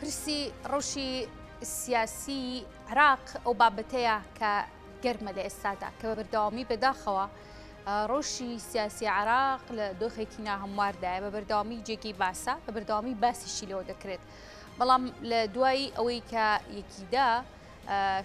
پرسی ڕەوشی سیاسیی عراق ئەو بابەتەیە کە گەرمە لە ئێستادا کە بە بەردەوامی بەداخەوە ڕەوشی سیاسی عراق لە دۆخێکی ناهەمواردایە بە بەردەوامی جێگەی باسە بە بەردەوامی باسیشی لەوە دەکرێت بەڵام لە دوایی ئەوەی کە یەکیدا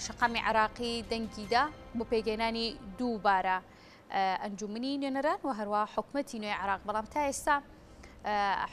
شقامی عراقی دەنگیدا بۆ پێگەێنانی دووبارە ئەنجومنی نوێنەران و هەروەها حکومەتی نوێی عێراق بەڵام تا ئێستا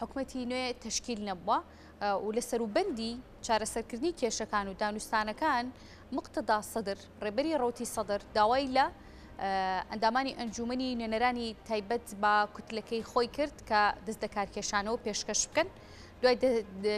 حکومەتی نوێ تشکیل نەبووە و لە سەروبەندی چارەسەرکردنی کێشەکان و دانوستانەکان مقتدا سەدر ڕێبەری ڕوتی سەدر داوای لە ئەندامانی ئەنجومنی نوێنەرانی تایبەت بە کوتلەکەی خۆی کرد کە دەست دەکارکێشانەوە پێشکەش بکەن دوای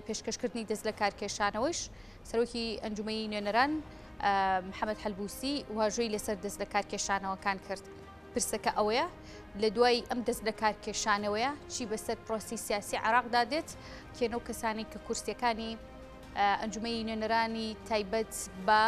پێشکەشکردنی دەست لە کارکێشانەوەیش سەرۆکی ئەنجومی نوێنەران محەممەد حلبوسی واژۆی لەسەر دەست لە کارکێشانەوەکان کرد. پرسەکە ئەوەیە لە دوای ئەم دەست لە کارکێشانەوەیە چی بەسەر پرۆسی سیاسی عراقدا دێت کێنە و کەسانی کە کورسیەکانی ئەنجومی نوێنەرانی تایبەت بە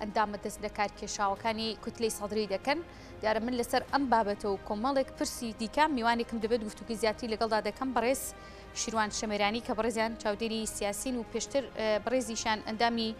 ئەندامە دەست لە کارکێشاوەکانی کوتلەی سەدرری دەکەن. دیارە من لەسەر ئەم بابەتە و کۆمەڵێک پرسی دیکە میوانێکم دەبێت گفتوکی زیاتری لەگەڵدا دەکەم بەڕێز شیروان شەمێرانی کە بڕێزیان چاودێری سیاسین و پێشتر بڕێزیشان ئەندامی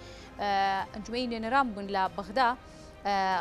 ئەنجومی نوێنەران بوون لە بەغدا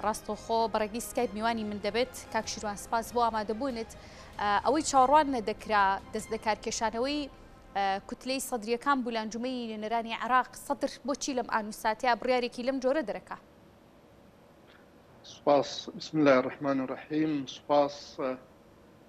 ڕاستەخۆ بەڕێگی سکایپ میوانی من دەبێت کاک شیروان سپاس بۆ ئامادەبوونت ئەوەی چاڕوان نەدەکرا دەست دەکار کێشانەوەی کوتلەی سەدریەکان بوو لە ئەنجومی نوێنەرانی عراق سەدر بۆچی لەم ئانوساتیا بڕارێکی لەم جۆرە دەرەکە سوپاس بسم اللە الرحمن الرحیم سوپاس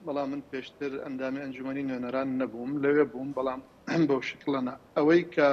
بەڵام من پێشتر ئەندامی ئەنجومەنی نوێنەران نەبووم لەوێ بووم بەڵام بەو شکڵە نا ئەوەی کە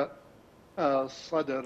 سەدر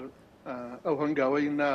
ئەو هەنگاوەی نا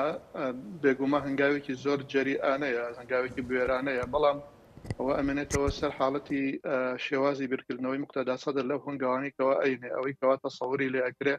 بێگومە هەنگاوێکی زۆر جەری ئانەیە هەنگاوێکی بوێرانەیە بەڵام ئەوە ئەمێنێتەوە سەر حاڵەتی شێوازی بیرکردنەوەی مقتەدا سەدر لەو هەنگاوانێکەوە ئەینێ ئەوەی کەوا تەسەوری لێ ئەکرێ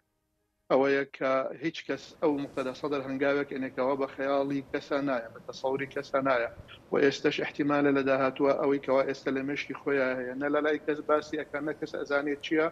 ئەوەیە کە هیچ کەس ئەو موقتەدا سەدر هەنگاوێک ئەنێ کەوا بە خەیاڵی کەسا نایە، بە تەسەوری کەسا نایە و ئێستەش ئیحتیمالە لە داهاتوا ئەوەی کەوا ئێستە لە مێشکی خۆیا هەیە نە لە لای کەس باسی ئەکا نە کەس ئەزانێ چیە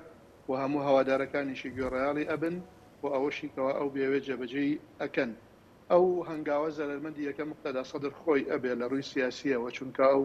و هەموو هەوادارەکانیشی گوێڕایەڵی ئەبن و ئەوەشی کەوا ئەو بیەوێ جێبەجێی ئەکەن. ئەو هەنگاوە زەرەرمەندی یەکەم موقتەدا سەدر خۆی ئەبێ لە رووی سیاسیەوە چونکە ئەو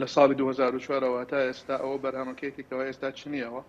لە ساڵی دوو هەزار و چوار ەوە تا ئێستا ئەوە بەرهەمەکەیەتی کەوا ئێستا چنیەوە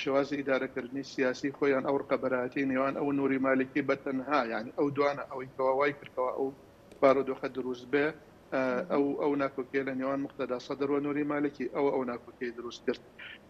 شێوازی ئیدارەکردنی سیاسی خۆی یان ئەو ڕقەبەرایەتی نێوان ئەو نوری مالکی بە تەنها یانی ئەو دوانە ئەوەی کەوا وای کردکەوە ئەو بارودۆخە دروست بێ ئەو ئەو ناکۆکیە لە نێوان مختدا سەدر و نوری مالکی ئەو ئەو ناکۆکیی دروست کرد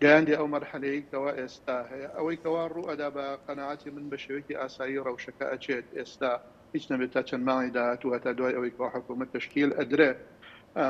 گەیاندی ئەو مەرحەلەیە کەوا ئێستا هەیە ئەوەی کەوا ڕوو ئەدا بە قەنەعاتی من بە شێوەیەکی ئاسایی ڕەوشەکە ئەچێت ئێستا هیچ نەبێت تا چەند مانگی داهاتوو هەتا دوای ئەوەی کەوا حکوومەت تەشکیل ئەدرێ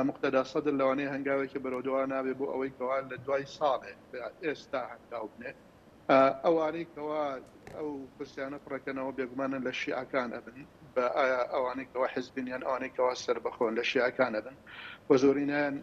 موقتەدا سەدر لەوانەیە هەنگاوێکی بەرەودوا نابێ بۆ ئەوەی کەوا لە دوای ساڵێ لە ئێستا هەنگاو بنێ ئەوانەی کەوا ئەو کورسیانە پڕەکەنەوە بێگومانە لە شیعەکان ئەبن بە ئایا ئەوانەی کەوا حزبین یان ئەوانەی کەوا سەربەخۆن لە شیعەکان ئەبن و زۆرینیان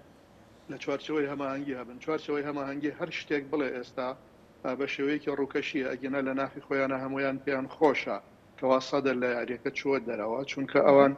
لە چوارچەوەی هەماهەنگی هەبن چوارچەوەی هەماهەنگی هەر شتێک بڵێ ئێستا بە شێوەیەکی ڕووکەشیە ئەگینا لە ناخی خۆیانە هەمویان پێیان خۆشە کەوا سەدر لە یارییەکە چووە دەرەوە، چونکە ئەوان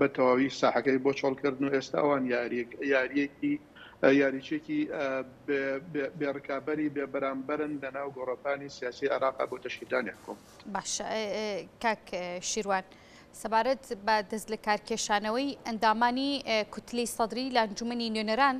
بە تەواوی ساحەکەی بۆ چۆڵ کردن و ئێستا ئەوان یارییەکی یاریچێکی بێ ڕکابەری بێ بەرامبەرن لە ناو گۆڕەپانی سیاسی عێراقا بۆ تەشکیلدانی حکوومەت. باشە کاک شیروان، سەبارەت بە دەست لە کارکێشانەوەی ئەندامانی کوتلەی سەدری لە ئەنجوومەنی نوێنەران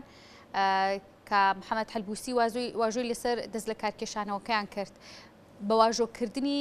کە محەمەد حەلبووسی واژۆی لەسەر دەست لە کارکێشانەوەکەیان کرد، بە واژۆکردنی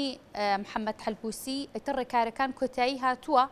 محەممەد حەلبووسی ئیتر ڕێکارەکان کۆتایی هاتووە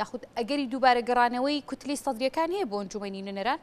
یاخود ئەگەری دووبارە گەڕانەوەی کوتلی سەدریەکان هەیە بۆ ئەنجومەنی نوێنەران؟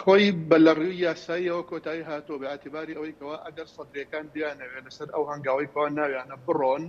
خۆی بە لە ڕووی یاساییەوە کۆتایی هاتووە بە ئیعتباری ئەوەی کەوا ئەگەر سەدریەکان بیانەوێت لەسەر ئەو هەنگاوەی کەوا ناویانە بڕۆن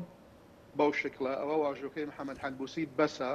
بەو شکڵە ئەوە واژۆکەی محەممەد حەلبووسی بەسە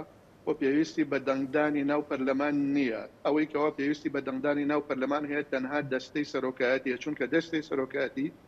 و پێویستی بە دەنگدانی ناو پەرلەمان نییە ئەوەی کەوا پێویستی بە دەنگدانی ناو پەرلەمان هەیە تەنها دەستەی سەرۆکایەتیە چونکە دەستەی سەرۆکایەتی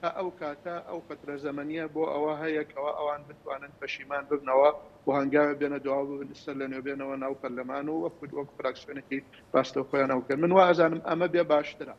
تا ئەو کاتە ئەو فەترە زەمەنییە بۆ ئەوە هەیە کەوا ئەوان بتوانن پەشیمان ببنەوە و هەنگاوێ بێنە دواو ببن سەر لەنوێ بێنەوە ناو پەرلەمان و وەک وەک فراکسیۆنێکی راستەو خۆیان ئەو بکەن من وا ئەزانم ئەمە بێ باشترە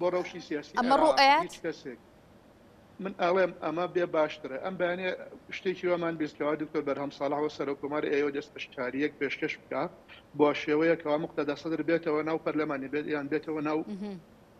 بۆ رەوشی سیاسی ئەمە عێراق ڕوئەت؟ هیچ کەسێک من ئەڵێم ئەمە بێ باشترە ئەم بەیانە شتێکی وامان بیست کەوا دکتۆر بەرهەم ساڵح وە سەرۆک کۆماری ئێوە دەستپشتکارییەک پێشکەش بکا بۆ شێوەیەک کەوا موقتەدا سەدر بێتەوە ناو پەرلەمانی بێت یان بێتەوە ناو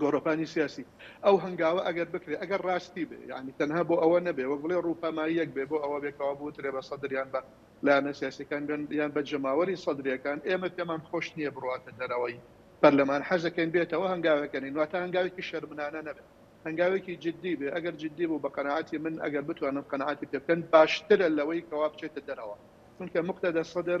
گۆڕەپانی سیاسی ئەو هەنگاوە ئەگەر بکرێ، ئەگەر ڕاستی بێ، یەعنی تەنها بۆ ئەوە نەبێ وەک بڵێی ڕووپاماییەک بێ بۆ ئەوە بێ کەوا بوترێ بە سەدر یان بە لایەنە سیاسیەکان بێن یان بە جەماوەری سەدریەکان، ئێمە پێمان خۆش نییە بڕواتە دەرەوەی پەرلەمان، حەز دەکەین بێتەوە هەنگاوێکە نین، واتە هەنگاوێکی شەرمنانە نەبێ، هەنگاوێکی جدی بێ، ئەگەر جدی بوو بە قەناعەتی من ئەگەر بتوانن قەناعەتی پێ بکەن باشترە لەوەی کەوا بچێتە دەرەوە، چونکە موقتەدا سەدر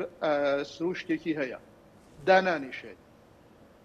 سروشتێکی هەیە دانانیشێت.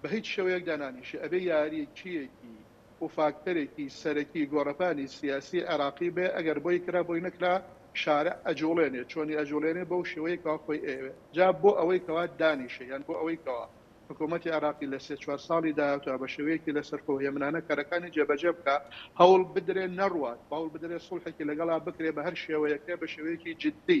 بە هیچ شێوەیەک دانانیشێ ئەبێ یاریچییەکی و فاکتەرێکی سەرەکی گۆڕەپانی سیاسی عێراقی بێ ئەگەر بۆی کرا بۆی نەکرا شارع ئەجوڵێنێ چۆنی ئەجوڵێنێ بەو شێوەی کەوا خۆی ئەیەوێ جا بۆ ئەوەی کەوا دانیشێ یان بۆ ئەوەی کەوا حکوومەتی عێراقی لە سێ چوار ساڵی داهاتووا بە شێوەیەکی لە سەرخۆ و هێمنانە کارەکانی جێ بە جێ بکا هەوڵ بدرێ نەڕوات هەوڵ بدرێ سوڵحێکی لەگەڵا بکرێ بە هەر شێوەیەکێ بە شێوەیەکی جدی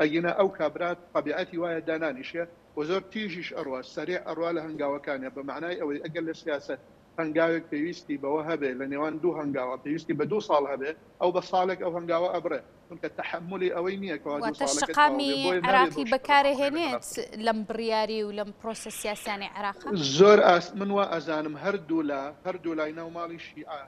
ئەگینا ئەو کابرا تەبیعەتی وایە دانانیشێ وزۆر تیژیش ئەڕوا سەریع ئەڕوا لە هەنگاوەکانیا بە مەعنای ئەوەی ئەگەر لە سیاسەت هەنگاوێک پێویستی بەوە هەبێ لە نێوان دوو هەنگاوە پێویستی بە دوو ساڵ هەبێ ئەو بە ساڵێک ئەو هەنگاوە ئەبڕێ چونکە تەحەمولی ئەوەی نیە کەوا دوو واتە ساڵەکە تەواو شەقامی بێ بۆیە نابێ عێراقی بەو شێوە بەکار مامەڵەی لەگەڵ ئەڕا ئەهێنێت بکرێ. لەم بڕیاری و لەم پرۆسە سیاسیانەی عێراقا؟ زۆر ئاست من وا ئەزانم هەردوو لا هەردوو لای ناو ماڵی شیعە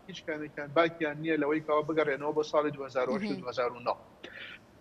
هیچ کامێکیان باکیان نیە لەوەی کەوا بگەڕێنەوە بۆ ساڵی دوو هەزار و هەشت و دوو هەزار و نۆ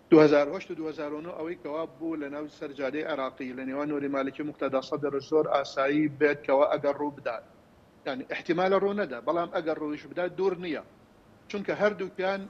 دوو هەزار و هەشت و دوو هەزار و نۆ ئەوەی کەوا بوو لەناو سەر جادەی عێراقی لە نێوان نوری مالکی و موقتەدا سەدر زۆر ئاسایی بێت کەوا ئەگەر ڕوو بدات یانی ئیحتیمالە ڕوو نەدا بەڵام ئەگەر ڕوویش بدات دوور نیە چونکە هەردووکیان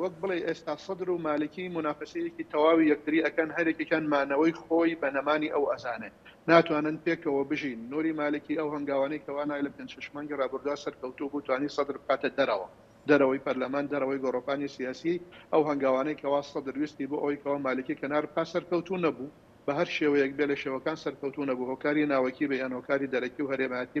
وەک بڵێی ئێستا سەدر و مالکی مونافەسەیەکی تەواوی یەکتری ئەکەن هەریەکێکیان مانەوەی خۆی بە نەمانی ئەو ئەزانێ ناتوانن پێکەوە بژین نوری مالکی ئەو هەنگاوانەی کەوا نای لە پێنج شەش مانگی ڕابردووا سەرکەوتوو بوو توانی سەدر بکاتە دەرەوە دەرەوەی پەرلەمان، دەرەوەی گۆڕەپانی سیاسیی، ئەو هەنگاوانەی کەوا سەدر ویستی بۆ ئەوەی کەوا مالکی کەنار بخا سەرکەوتوو نەبوو، بە هەر شێوەیەک بێ لە شێوەکان سەرکەوتوو نەبوو، هۆکاری ناوەکی بێ یان هۆکاری دەرەکی و هەرێمایەتی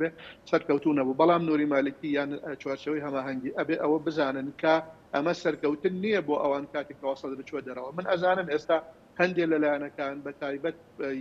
بێ سەرکەوتوو نەبوو، بەڵام نوری مالکی یان چوارچێوەی هەماهەنگی ئەبێ ئەوە بزانن کە ئەمە سەرکەوتن نییە بۆ ئەوان کاتێک کەوا سەدر چووە دەرەوە من ئەزانم ئێستا هەندێ لە لایەنەکان بە تایبەت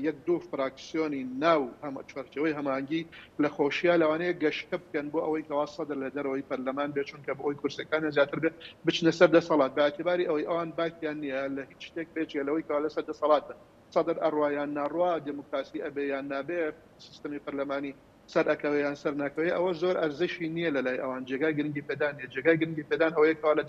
یەک دوو فراکسیۆنی ناو چوارچێوەی هەماهەنگی لە خۆشیا لەوانەیە گەشکە بکەن بۆ ئەوەی کەوا سەدر لە دەرەوەی پەرلەمان بێت چونکە بەهۆی کورسێکانیان زیاتر بێت بچنە سەر دەسەڵات بە ئاتیباری ئەوەی ئەوان باکیان نیە لە هیچ شتێک بێ جگە لەوەی کەوا لەسەر دەسەڵات بن سەدر ئەڕوا یان ناڕوا دێموکراسی ئەبێ یان نابێ سیستەمی پەرلەمانی سەر ئەکەوێ یان سەر ناکەوێ ئەوە زۆر ئەرزشی نیە لە لای ئەوان جێگای گرنگی پێدان نیە جێگای گرنگی پێدان ئەوەیە کەوا لە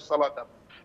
دسەڵاتە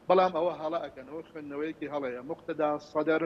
بەڵام ئەوە هەڵە ئەکەن ئەوە خوێندنەوەیەکی هەڵەیە موقتەدا سەدەر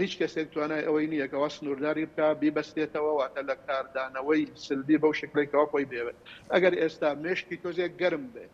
هیچ کەسێک توانای ئەوەی نیە کەوا سنورداری بکا بیبەستێتەوە واتە لە کاردانەوەی سلبی بەو شکلەی کەوا خۆی بێوێ ئەگەر ئێستا مێشکی تۆزێک گەرم بێ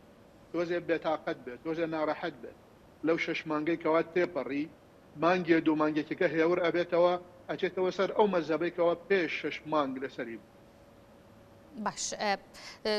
تۆزێ بێتاقەت بێ تۆزێ نارەحەت بێ لەو شەش مانگەی کەوا تێپەڕی مانگێ دوو مانگێکەکە هێور ئەبێتەوە ئەچێتەوە سەر ئەو مەزەبەی کەوا پێش شەش مانگ لەسەری بوو. باش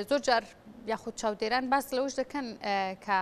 زۆر جار یاخود چاودێران باس لەوش دەکەن کە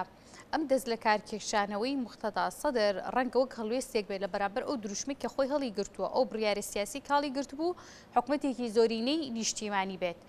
ئەم دەست لە کارکێشانەوەی مختدا سەدر ڕەنگە وەک هەڵوێستێک بێت لە بەرامبەر ئەو دروشمی کە خۆی هەڵی گرتووە ئەو بڕیاری سیاسی کاڵی گرتبوو حکوومەتێکی زۆرینەی نیشتیمانی بێت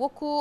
وەکو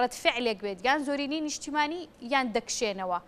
ڕەتفعلێک بێت یان زۆرینەی نیشتیمانی یان دەکشێنەوە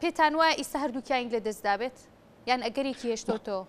پێتان وایە ئیستا هەردووکیانیت لە دەست دابێت؟ یان ئەگەرێکی هێشتۆتەوە؟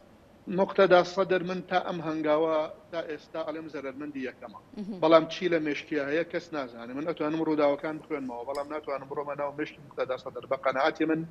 موقتەدا سەدر، من تا ئەم هەنگاوە، تا ئێستا ئەڵێم زەرەرمەندی یەکەمە. بەڵام چی لە مێشکیا هەیە کەس نازانێ. من ئەتوانم ڕووداوەکان بخوێنمەوە، بەڵام ناتوانم بڕۆمە ناو مێشکی موقتەدا سەدر. بە قەناعەتی من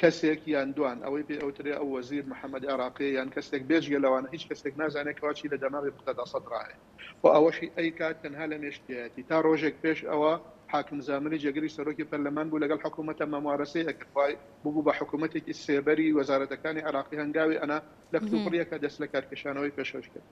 کەسێک یان دوان، ئەوەی پێ ئەوترێ ئەو وەزیر، محەمەد عێراقی، یان کەسێک، بێجگە لەوانە هیچ کەسێک نازانێ کەوا چی لە دەماغی موقتەدا سەدرا هەیە. و ئەوەشی ئەیکات تەنها لە مێشکیەتی، تا ڕۆژێک پێش ئەوە حاکم زاملی جێگری سەرۆکی پەرلەمان بوو لەگەڵ حکومەتە مەموارەسەی ئەکرد و ببوو بە حکومەتێکی سێبەری وەزارەتەکانی عێراقی هەنگاوی ئەنا لە کتوپڕیەکە دەست لە کارکێشانەوەی پێشکەش کرد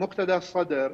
موقتەدا سەدر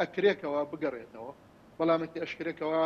ئەکرێ کەوا بگەڕێتەوە بەڵام ئەکرێ کەوا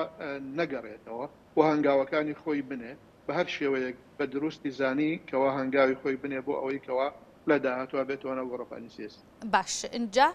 نەگەڕێتەوە و هەنگاوەکانی خۆی بنێ بە هەر شێوەیەک بە دروستی زانی کەوا هەنگاوی خۆی بنێ بۆ ئەوەی کەوا لە داهاتوا بێتوانە گۆڕەپانی سیاسی باش ئنجا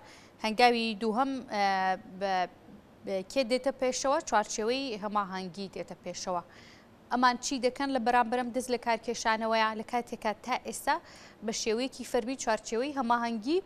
هەنگاوی دووهەم کێ دێتە پێشەوە چوارچێوەی هەماهەنگی دێتە پێشەوە ئەمان چی دەکەن لە بەرامبەرم دەست لە کارکێشانەوەیان لە کاتێکا تا ئێستا بە شێوەیەکی فەرمی چوارچێوەی هەماهەنگی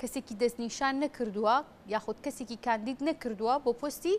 کەسێکی دەستنیشان نەکردووە یاخود کەسێکی کاندید نەکردووە بۆ پۆستی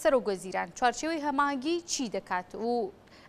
سەرۆک وەزیران چوارچێوەی هەماهەنگی چی دەکات و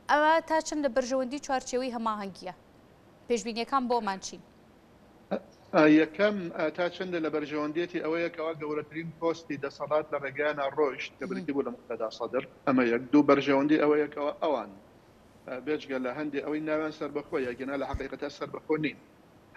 ئەوە تا چەند لە بەرژەوەندی چوارچێوەی هەماهەنگیە پێشبینیەکان بۆمان چین ئە یەکەم تا چەندە لە بەرژەوەندیەتی ئەوەیە کەوا گەورەترین پۆستی دەسەڵات لە ڕێگەیانا ڕۆیشت کە بریتی بوو لە موقتەدا سەدر ئەمە یەک دوو بەرژەوەندی ئەوەیە کەوا ئەوان بێجگە لە هەندێ ئەوەی ناویان سەربەخۆ یە گەنا لە حەقیقەتا سەربەخۆ نین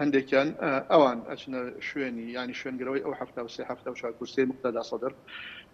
هەندێکیان ئەوان ئەچنە شوێنی ینی شوێنگرەوەی ئەو حەفتا و سێ حەفتا و چوار کورسیەی موقتەدا سەدر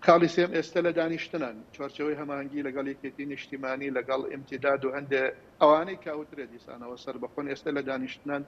خاڵی سێم ئێستە لە دانیشتنان چوارچێوەی هەماهەنگی لەگەڵ یەکێتی نیشتیمانی لەگەڵ ئیمتیداد و هەندێ ئەوانەی کە ئەوترێ دیسانەوە سەربەخۆن ئێستە لە دانیشتنەن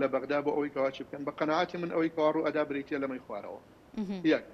لە بەغدا بۆ ئەوەی کەوا چی بکەن بە قەناعەتی من ئەوەی کەوا ڕوو ئەدا بریتە لەمەی خوارەوە یەک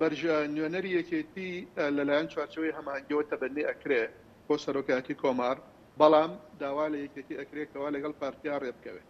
بەرژە نوێنەری یەکێتی لەلایەن چوارچەوەی هەمانگەوە تەبەنی ئەکرێ بۆ سەرۆکایەتی کۆمار بەڵام داوا لە یەکێتی ئەکرێتەوە لەگەڵ پارتیا ڕێبکەوێت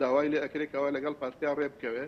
داوای لێ ئەکرێ کەوا لەگەڵ پارتیا ڕێ بکەوێ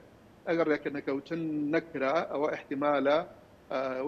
ئەگەر ڕێکنەکەوتن نەکرا ئەوە ئیحتیمالە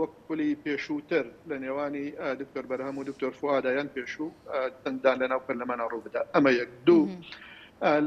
وەک خولی پێشووتر لە نێوانی دکتۆر بەرهەم و دکتۆر فوادە یان پێشوو دەنگدان لەناو پەرلەمانە ڕوو بدا ئەمە یەک دوو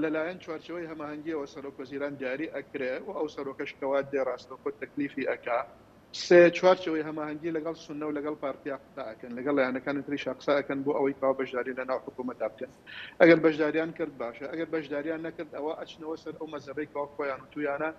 لەلایەن چوارچەوەی هەماهنگگیەوە سەرۆک وەزیران دیاری ئەکرێ و ئەو سەرۆکەشکەوات دێ ڕاستەوخۆ تەکلیفی ئەکا سێ چوار چێوەی هەماهەنگی لەگەڵ سوننە و لەگەڵ پارتیا قسە ئەکەن لەگەڵ لایەنەکانی تریشا قسە ئەکەن بۆ ئەوەی کەوا بەشداری لە ناو حکوومەتا بکەن ئەگەر بەشداریان کرد باشە ئەگەر بەشداریان نەکرد ئەوا ئەچنەوە سەر ئەو مەزەبەی کەوا خۆیان وتوویانە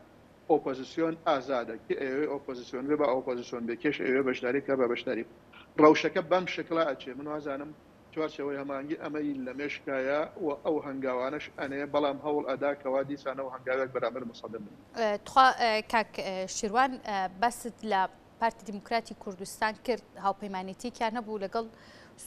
ئۆپۆزسیۆن ئازادە کێ ئەیەوێ ئۆپۆزسیۆن بێ با ئۆپۆزسیۆن بێ کێش ئەیەوێ بەشداری بکا با بەشداری بکا ڕەوشەکە بەم شکڵە ئەچێ من وازانم چوارچێوەی هەماهەنگی ئەمەی لە مێشکایە و ئەو هەنگاوانەش ئەنێ بەڵام هەوڵ ئەدا کەوا دیسان ئەو هەنگاوێک بەرامبەر موسەدەم نەنێ. تخوا کاک شیروان باست لە پارتی دیموکراتی کوردستان کرد هاوپەیمانێتیەکیان هەبوو لەگەڵ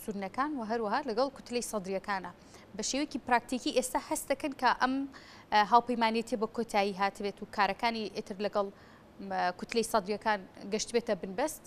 سوننەکان و هەروەها لەگەڵ کوتلەی سەدریەکانا بە شێوەیەکی پراکتیکی ئێستا هەست دەکەن کە ئەم هاوپەیمانێتی بە کۆتایی هاتبێت و کارەکانی ئیتر لەگەڵ کوتلەی سەدریەکان گەشتبێتە بنبەست؟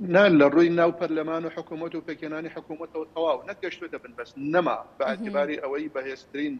نا لە ڕووی ناو پەرلەمان و حکوومەت و پێکهێنانی حکوومەتەوە تەواو نەگەشتوێتە بن بەس نەما بە ئەتیباری ئەوەی بەهێزترین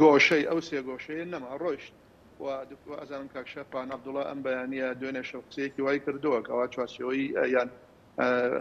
گۆشەی ئەو سێ گۆشەیە نەما ڕۆیشت و دکتۆر ئازانم کاکشە پان عبدوڵە ئەم بەیانە دوێنێ شەوقسەیەکی وای کردووە کەوا چوارچەوەی یان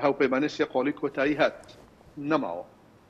هاوپەیمانانی سێ قۆڵی کۆتایی هات نەماوە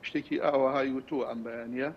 شتێکی ئاوەهای وتووە ئەم بەیانە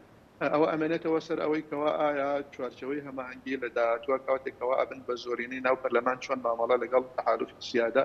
ئەوە ئەمێنێتەوە سەر ئەوەی کەوا ئایا چوارچێوەی هەماهەنگی لە داهاتووە کاتێک کەوا ئەبن بە زۆرینەی ناو پەرلەمان چۆن مامەڵە لەگەڵ تەحالوفی سیادە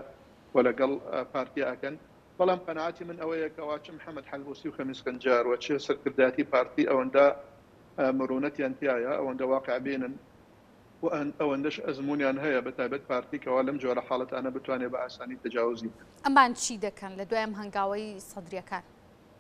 و لەگەڵ پارتیا ئەکەن بەڵام قەناعەتی من ئەوەیە کەوا چ محەمەد حەلبوسی و خەمیس قنجار و چ سەرکردایەتی پارتی ئەوەندە مرونەتیان تیایە ئەوەندە واقع بینن و ئەوەندەش ئەزمونیان هەیە بە تایبەت پارتی کەوا لەم جۆرە حاڵەتانە بتوانێ بە ئاسانی تەجاوزی بکات. ئەمان چی دەکەن لە دوای ئەم هەنگاوەی سەدریەکان؟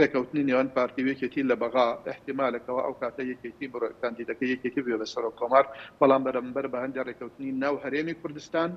رێکەوتنی نێوان پارتی و یەکێتی لە بەغا ئیحتیمالە کەوا ئەو کاتە یەکێتی بڕە کاندیدەکەی یەکێتی ببێ بە سەرۆک کۆمار، بەڵام بەرەمبەر بە هەندێ رێکەوتنی ناو هەرێمی کوردستان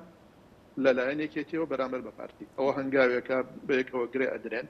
لە لایەن یەکێتیەوە بەرامبەر بە پارتی ئەوە هەنگاوێکە بەیەکەوە گرێ ئەدرێن.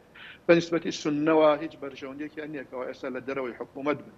بە نیسبەتی سوننەوە هیچ بەرژەوندیەکیان نیە کەوا ئێستا لە دەرەوەی حکومەت بن.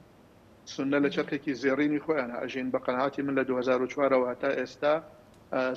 سوننە لە چەرخێکی زێڕینی خۆیانە ئەژین، بە قەناعەتی من لە دوو هەزار و چوار ەوە هەتا ئێستا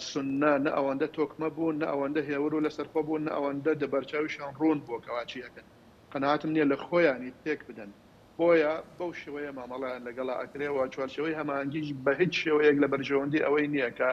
سوننە نە ئەوەندە تۆکمە بوون، نە ئەوەندە هێور و لەسەرخۆ بوون، نە ئەوەندە دەبەرچاویشیان ڕوون بووە کەوا چی ئەکەن، قەناعەتم نییە لە خۆیانی تێک بدەن، بۆیە بەو شێوەیە مامەڵەیان لەگەڵا ئەکرێ و چوارچێوەی هەماهەنگیش بە هیچ شێوەیەک لە بەرژەوەندی ئەوەی نییە کە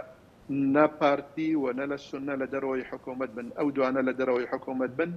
نە پارتی و نە لە سوننە لە دەرەوەی حکوومەت بن، ئەو دوانە لە دەرەوەی حکوومەت بن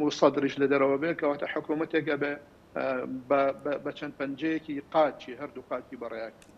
و سەدریش لە دەرەوە بێ کەواتە حکوومەتێک ئەبێ بە چەند پەنجەیەکی قاچی هەردوو قاچی بەڕێیان کرد.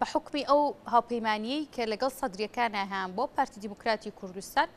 بە حوکمی ئەو هاوپەیمانییەی کە لەگەڵ سەدرییەکانا هەیان بۆ پارتی دیموکراتی کوردستان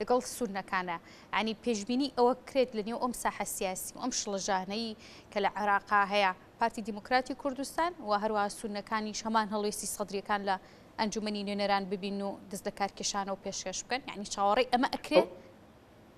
لەگەڵ سوننەکانا، یانی پێشبینی ئەوە کرێت لە نێو ئەم ساحە سیاسی و ئەم شڵەژانەی کە لە عێراقا هەیە، پارتی دیموکراتی کوردستان و هەروەها سوننەکانیش هەمان هەڵوێستی سەدرییەکان لە ئەنجومەنی نوێنەران ببینن و دەست لە کارکێشانەوە پێشکەش بکەن، یانی چاوەڕێی ئەمە ئەکرێت؟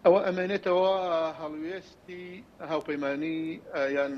ئەوە ئەمێنێتەوە هەڵوێستی هاوپەیمانی یان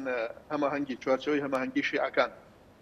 هەماهەنگی چوارچەوەی هەماهەنگی شیعەکان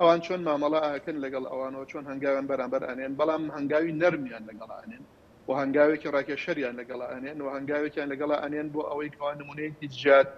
ئەوان چۆن مامەڵە ئەکەن لەگەڵ ئەوانەوە چۆن هەنگاویان بەرامبەر ئەنێن بەڵام هەنگاوی نەرمیان لەگەڵ ئەنێن و هەنگاوێکی ڕاکێشەریان لەگەڵ ئەنێن و هەنگاوێکیان لەگەڵ ئەنێن بۆ ئەوەی کەوا نمونەیەکی زیاد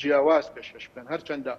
جیاواز پێشکەش بکەن هەرچەندە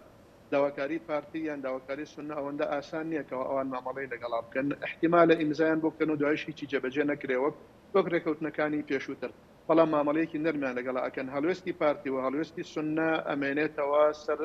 داواکاری پارتی یان داواکاری سنە ئەوەندە ئاسان نییە کەەوە ئەوان مامەڵەی لەگەڵا بکەن احتیمالە ئیمزایان بۆ بکەن و دوایش هیچی جێبەجێ نەکرێ وەک وەک رێکەوتنەکانی پێشووتر، بەڵام مامەڵەیەکی نەرمیان لەگەڵا ئەکەن، هەڵوێستی پارتی و هەڵوێستی سوننە ئەمێنێتەوە سەر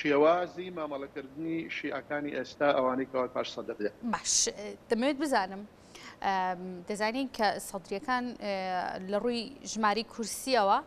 شێوازی مامەڵەکردنی شیعەکانی ئێستا ئەوانەی کەوا پاش سەدریان. باش دەمەوێت بزانم دەزانین کە سەدریەکان لە ڕووی ژماری کورسیەوە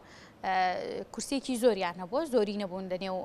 کورسیەکی زۆریان هەبووە زۆری نەبوون لە نێو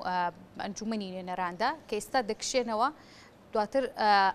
ئەنجومنی نوێنەراندا کە ئێستا دەکشێنەوە دواتر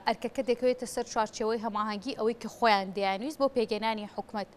ئەرکەکە دەکەوێتە سەر چوارچێوەی هەماهەنگی ئەوەی کە خۆیان دەیانویست بۆ پێگەنانی حکومەت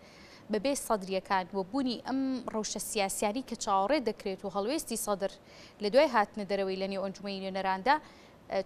بەبێ سەدریەکان و بوونی ئەم ڕەوشە سیاسیانی کە چاوەڕێ دەکرێت و هەڵوێستی سەدر لە دوای هاتنە دەرەوەی لە نێو ئەنجومەی نوێنەراندا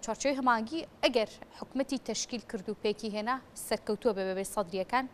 چوارچێوەی هەماهەنگی ئەگەر حکومەتی تەشکیل کرد و پێکی هێنا سەرکەوتووە بێ بەبێ سەدریەکان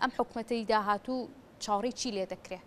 ئەم حکومەتەی داهاتوو چاوەڕێی چی لێ دەکرێت؟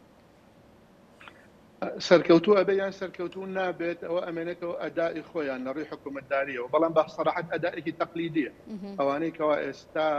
سەرکەوتوو ئەبێ یان سەرکەوتوو نابێت ئەوە ئەمێنێتەوە ئەدای خۆیان لە ڕێی حکوومەتداریەوە بەڵام بە سەراحەت ئەدائێکی تەقلیدیە ئەوانەی کەوا ئێستا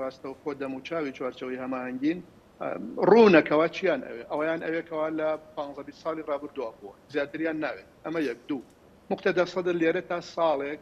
ڕاستەوخۆ دەم و چاوی چوارچەوەی هەماهنگگین ڕوونەکەوا چیان ئەوێ ئەویان ئەوێکەوە لە پ ساڵی ڕابردووە بووە زیاتریان ناوێت ئەمە یەک دوو مختدا سەدە لێرە تا ساڵێک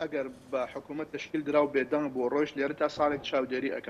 ئەگەر بە حکوومەت تشکیل درا و بێدەنگ بۆ ڕۆژ لێرە تا ساڵێک چاودێری ئەک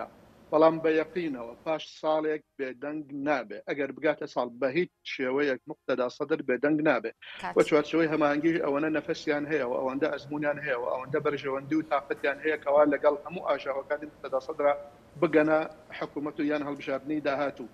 بەڵام بە یەقینەوە پاش ساڵێک بێدەنگ نابێت ئەگەر بگاتە ساڵ بە هیچ شێوەیەک مقتەدا سەدر بێدەنگ نابێت و چوارچەوەی هەماهەنگیش ئەوەنە نەفەسیان هەیە و ئەوەندە ئەزموونیان هەیە و ئەوەندە بەرژەوەندی و تاقەتیان هەیە کەوا لەگەڵ هەموو ئاژاوەکانی مقتەدا سەدرا بگەنە حکوومەت و یان هەڵبژاردنی داهاتوو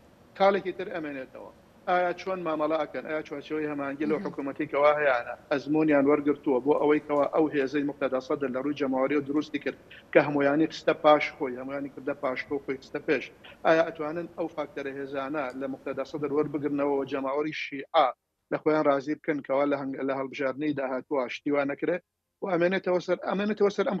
کاڵێکی تر ئەمێنێتەوە. ئایا چۆن مامەڵە ئەکەن؟ ئایا چوارچێوەی هەماهەنگی لەو حکوومەتەی کەوا هەیانە، ئەزموونیان وەرگرتووە بۆ ئەوەی کەوا ئەو هێزەی موقتەدا سەدر لە ڕووی جەماوەرییەوە دروستی کرد کە هەموویانی خستە پاش خۆی، هەموویانی کردە پاشکۆ و خۆی خستە پێش؟ ئایا ئەتوانن ئەو فاکتەرە هێزانە لە موقتەدا سەدر وەربگرنەوە و جەماوەری شیعە لە خۆیان ڕازی بکەن کەوا لە هەڵبژاردنی داهاتووە شتی وا نەکرێ؟ و ئەمێنێتەوە سەر ئەمێنێتەوە سەر ئەم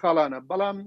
خاڵانە بەڵام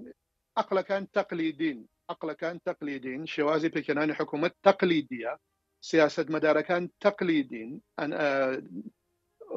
عەقڵەکان تەقلیدین عەقڵەکان تەقلیدین شێوازی پێکهێنانی حکوومەت تەقلیدیە سیاستمەدارەکان تەقلیدین ئەن- ئە،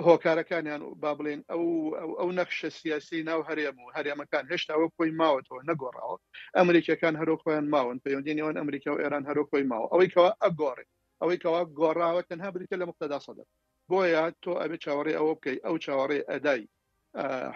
هۆکارەکانیان و با بڵێن ئەو ئەو- ئەو نەخشە سیاسی ناو هەرێم و هەرێمەکان هێشتا وەک خۆی ماوەتەوە نەگۆڕاوە ئەمریکیەکان هەرۆک خۆیان ماون پەیوەندی نێوان ئەمریکا و ئێران هەرۆک خۆی ماوە ئەوەی کەوا ئەگۆڕێ ئەوەی کەوا گۆڕاوە تەنها بریتە لە مقتەدا سەدر بۆیە تۆ ئەبێ چاوەڕێی ئەوە بکەی ئەو چاوەڕێی ئەدای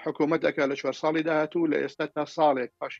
حکوومەت ئەکا لە چوار ساڵی داهاتوو لە ئێستا تا ساڵێک پاش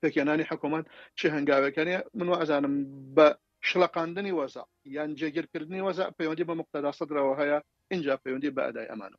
پێکێنانی حکوومەت چ هەنگاوەکەنێ من ئەزانم بە شلەقاندنی وەزا یان جێگیرکردنی وەزا پەیوەندی بە مقتەدا سەدرەوە هەیە اینجا پەیوەندی بە ئەدای ئەمانە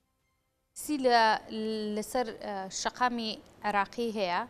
سی لە لەسەر شەقامی عێراقی هەیە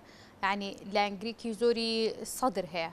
یعنی لایەنگریکی زۆری سەدر هەیە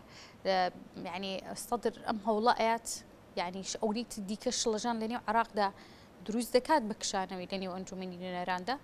یعنی سەدر ئەم هەوڵە ئەات یعنیش ئەوریت دیکە شڵەژان لە نێو عراقدا دروست دەکات بە کشانەوەی لە نێو ئەنجومی نوێنەراندا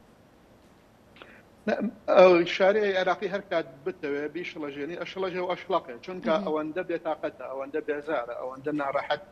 شارەیە عێراقی هەر کات بتەوێ بیشڵەژێنی ئەشڵەژێ و ئەشڵەقێ چونکە ئەوەندە بێتاقەتە ئەوەندە بێزارە ئەوەندە ناڕەحەت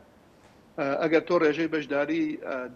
ئەگەر تۆ رێژەی بەشداریی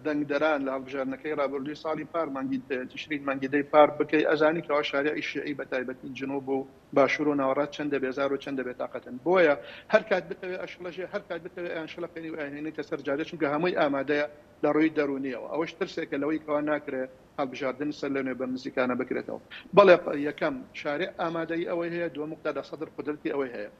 دەنگدەران لە هەڵبژاردنەکەی رابردووی ساڵی پار، مانگی تشرین، مانگی دەی پار، بکەی، ئەزانی کەوا شارعی شیعی بەتایبەتی جنوب و باشوور و ناوەڕاست چەندە بێزار و چەندە بێتاقەتن. بۆیە هەر کات بتەوێ ئەشڵەژێ، هەر کات بتەوێ ئەیانشڵەقێنی و ئەیانهێنیتە سەر جادە، چونکە هەمووی ئامادەیە لە رووی دەروونییەوە. ئەوەش ترسێکە لەوەی کەوا ناکرێ هەڵبژاردن سەرلەنوێ بەم نزیکانە بکرێتەوە. بەڵێ، یەکەم، شارع ئامادەیی ئەوەی هەیە، دووەم، موقتەدا سەدر قودرەتی ئەوەی هەیە.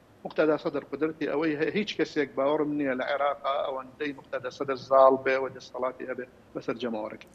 موقتەدا سەدر قودرەتی ئەوەی هەیە هیچ کەسێک باوەڕم نیە لە عێراقا ئەوەندەی موقتەدا سەدر زاڵ بێ و دەستەڵاتی هەبێ بەسەر جەماوەرەکەی.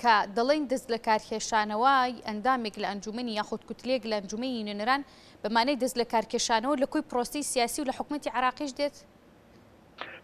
کە دەڵێین دەست لەکارکێشانەوە ی ئەندامێک لە ئەنجومەنی یاخود کوتلەیەک لە ئەنجومەنی نوێنەران بە مانای دەست لەکارکێشانەوە لە کۆی پرۆسەی سیاسی و لە حکومەتی عێراقیش دێت؟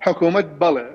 حکومەت بەڵێ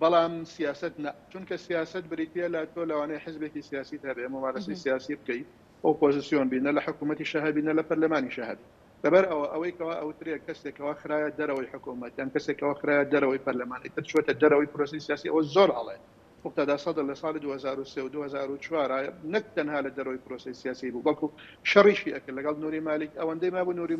بەڵام سیاسەت نا چونکە سیاسەت بریتیە لە تۆ لەوانەیە حزبێکی سیاسیت هەبێ مومارەسەی سیاسی بکەی ئۆپۆزسیۆن بی نە لە حکومەتیشا هەبی نە لە پەرلەمانیشا هەبی لەبەر ئەوە ئەوەی کەوا ئەوترێ کەسێک کەوا خرایە دەرەوەی حکوومەت یان کەسێک کەوا خرایە دەرەوەی پەرلەمان ئیتر چووەتە دەرەوەی پرۆسەی سیاسی ئەوە زۆر هەڵەیە. موقتەدا سەدر لە ساڵی دوو هەزار و سێ و دوو هەزار و چوار ە نەک تەنها لە دەرەوەی پرۆسەی سیاسی بوو بەڵکوو شەڕیشی ئەکرد لەگەڵ نووری مالیک ئەوەندەی مابوو نووری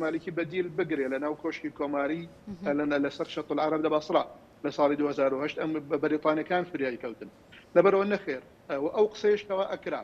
مالیکی بە دیل بگرێ لە ناو کۆشکی کۆماری لە لە سەر شەتڵ عەرەب لە بەسڕە لە ساڵی دوو هەزار و هەشت ئەم بەریتانیەکان فریای کەوتن لەبەرەوە نەخێر و ئەو قسەیش کەوا ئەکرا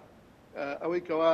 ئەوەی کەوا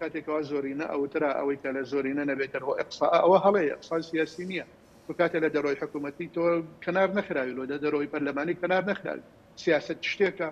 کاتێک کەوا زۆرینە ئەوترا ئەوەی کە لە زۆرینە نەبێتەر هۆ ئەقسا ئەوە هەڵەیە ئەقسای سیاسی نییە بکاتە لە دەرۆی حکوومەتی تۆ کەنار نەخراوی لۆ دە دەرەوەی پەرلەمانی کەنار نەخراوی سیاست شتێکە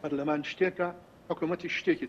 پەرلەمان شتێکە حکوومەتی شتێکی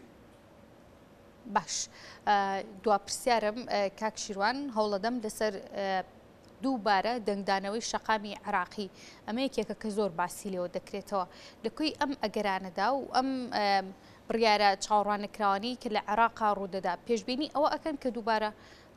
باش دوا پرسیارم کاک شیروان هەوڵەدەم لەسەر دووبارە دەنگدانەوەی شەقامی عێراقی، ئەمە یەکێکە کە زۆر باسی لێوە دەکرێتەوە، لە کۆی ئەم ئەگەرانەدا و ئەم بڕیارە چاوەڕواننەکراوانەی کە لە عێراقا ڕوودەدا، پێشبینی ئەوە ئەکەن کە دووبارە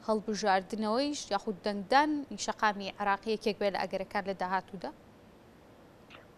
هەڵبژاردنەوەیش یاخود دەنگدان ی شەقامی عێراقی یەکێک بێت لە ئەگەرەکان لە داهاتوودا؟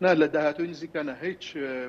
نا، لە داهاتووی نزیکا نا، هیچ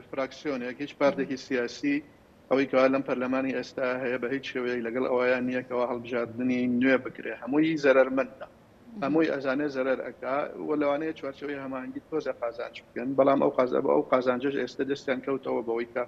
فراکسیۆنێک، هیچ پارتێکی سیاسی ئەوەی کەوا لەم پەرلەمانی ئێستا هەیە بە هیچ شێوەیەک لەگەڵ ئەوەیا نییە کەوا هەڵبژاردنی نوێ بکرێ هەمووی زەرەرمەندە هەمووی ئەزانێ زەرەر ئەکا و لەوانەیە چوارچەوەی هەماهەنگی تۆزێ قازانج بکەن بەڵام ئەو قازە بە ئەو قازانجەش ئێستا دەستیان کەوتەوە بەوەی کە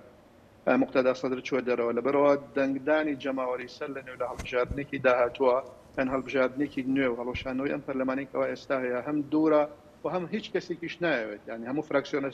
مقتەدا سەدر چوە دەرەوە لەبەرەوە دەنگدانی جەماوەری سەر لە نێو لە هەڵبژاردنێکی داهاتووە یان هەڵبژاردنێکی نوێ و هەڵوەشانەوەی ئەم پەرلەمانی کەوا ئێستا هەیە هەم دوورە و هەم هیچ کەسێکیش نایەوێت یانی هەموو فراکسیۆنە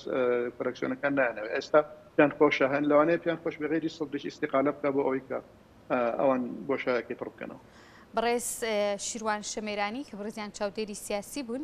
فراکسیۆنەکان نایانەوێت ئێستا پێیان خۆشە هەن لەوانەیە پێیان خۆش بێ غەیری سەد بێژ ئیستیقالە بکا بۆ ئەوەی کە ئەوان بۆشایەکەی پڕ بکەنەوە. بەڕێز شیروان شەمێرانی کە بڕزیان چاودێری سیاسی بوون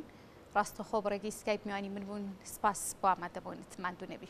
ڕاستەخۆ بەڕێگەی سکایپ میوانی من بوون سپاس بۆ ئامادەبوونت ماندوو نەبی.